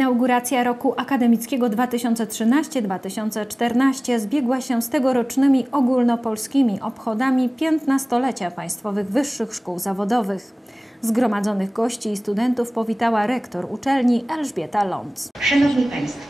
Inauguracja roku akademickiego 2013-2014 zbiegła się z tegorocznymi ogólnopolskimi obchodami 15-lecia Państwowych Wyższych Szkół Zawodowych. Zgromadzonych gości i studentów powitała rektor uczelni Elżbieta Ląc. Szanowni Państwo,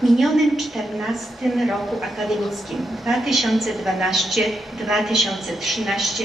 w minionym 14 roku akademickim 2012-2013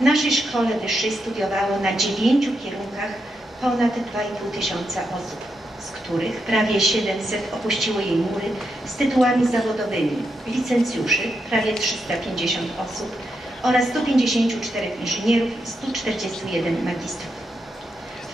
w naszej szkole wyższej studiowało na dziewięciu kierunkach ponad 2,5 tysiąca osób, z których prawie 700 opuściło jej mury z tytułami zawodowymi, licencjuszy prawie 350 osób oraz 154 inżynierów i 141 magistrów.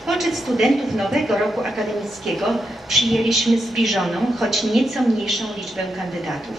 W poczet studentów nowego roku akademickiego przyjęliśmy zbliżoną, choć nieco mniejszą liczbę kandydatów.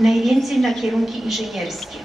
Najwięcej na kierunki inżynierskie.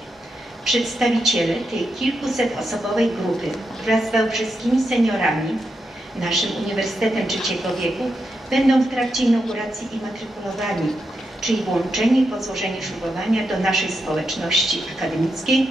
Przedstawiciele tej kilkusetosobowej grupy wraz z wałbrzyskimi seniorami, naszym Uniwersytetem Trzeciego Wieku, będą w trakcie inauguracji immatrikulowani, czyli włączeni po złożeniu ślubowania do naszej społeczności akademickiej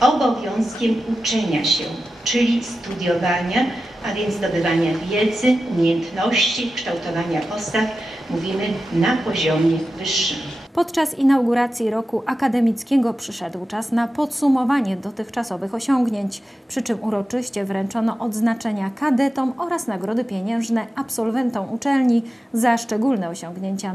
obowiązkiem uczenia się, czyli studiowania, a więc zdobywania wiedzy, umiejętności, kształtowania postaw, mówimy na poziomie wyższym. Podczas inauguracji roku akademickiego przyszedł czas na podsumowanie dotychczasowych osiągnięć, przy czym uroczyście wręczono odznaczenia kadetom oraz nagrody pieniężne absolwentom uczelni za szczególne osiągnięcia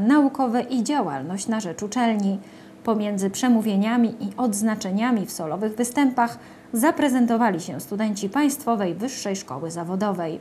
naukowe i działalność na rzecz uczelni. Pomiędzy przemówieniami i odznaczeniami w solowych występach zaprezentowali się studenci Państwowej Wyższej Szkoły Zawodowej.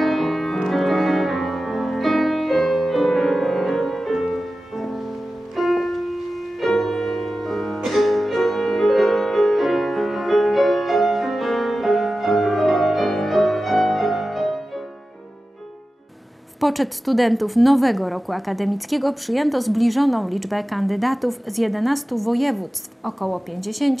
Poczet studentów nowego roku akademickiego przyjęto zbliżoną liczbę kandydatów z 11 województw. Około 50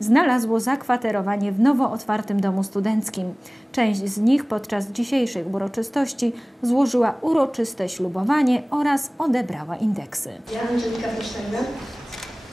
znalazło zakwaterowanie w nowo otwartym domu studenckim. Część z nich podczas dzisiejszych uroczystości złożyła uroczyste ślubowanie oraz odebrała indeksy. Ja, Angelika Posztegna,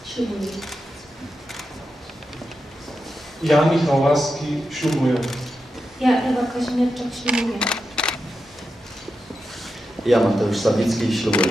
ślubuję. Ja, Michał Łaski, ślubuję. Ja, Ewa Kazimierczak, ślubuję. Ja, Mateusz Sawicki, ślubuję.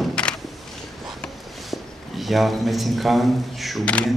Ja, Metin Kaan, ślubuję.